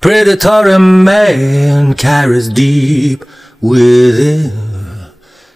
Predatory man carries deep within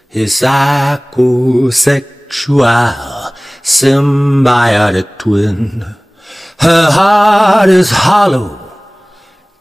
his psychosexual symbiotic twin. Her heart is hollow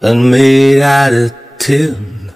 and made out of tin.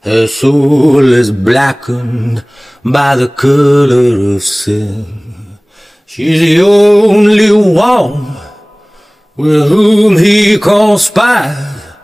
Her soul is blackened by the color of sin. She's the only one with whom he conspired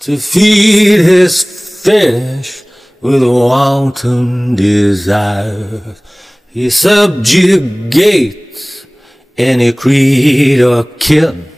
to feed his fetish with wanton desires. He subjugates any creed or kin.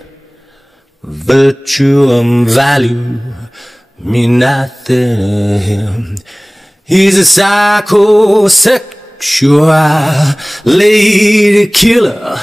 Virtue and value mean nothing to him. He's a psychosexual lady killer.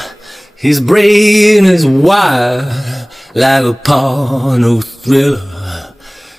His brain is wild like a porno thriller.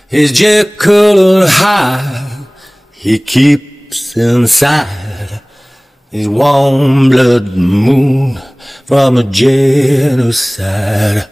His Jekyll and Hyde he keeps inside his warm blood moon from a genocide.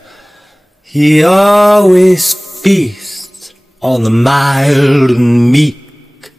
He always feasts on the mild and meek,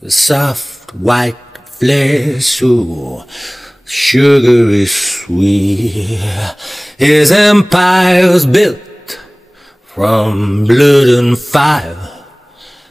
the soft white flesh, oh, sugary sweet. His empire's built from blood and fire.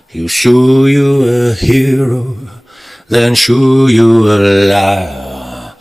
He'll show you a hero, then show you a liar.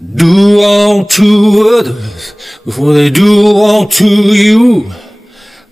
Do unto others before they do unto you.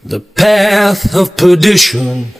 The path of perdition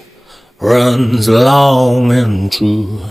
runs long and true.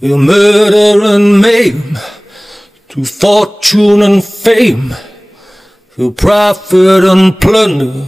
He'll murder and maim to fortune and fame. He'll profit and plunder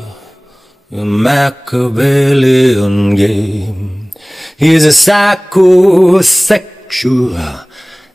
a Machiavellian game. He's a psychosexual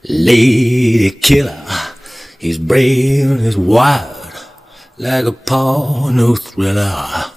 lady killer. His brain is wild like a porno thriller.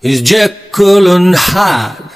His Jekyll and Hyde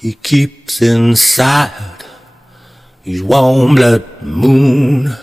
he keeps inside. His warm blood moon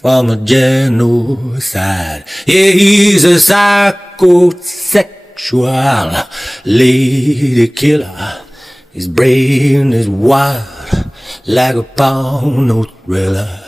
from a genocide. Yeah, he's a psychosexual lady killer. His brain is wild like a porno thriller.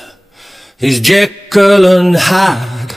His Jekyll and Hyde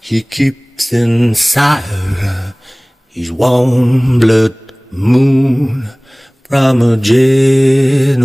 he keeps inside. His warm blood moon from a genocide.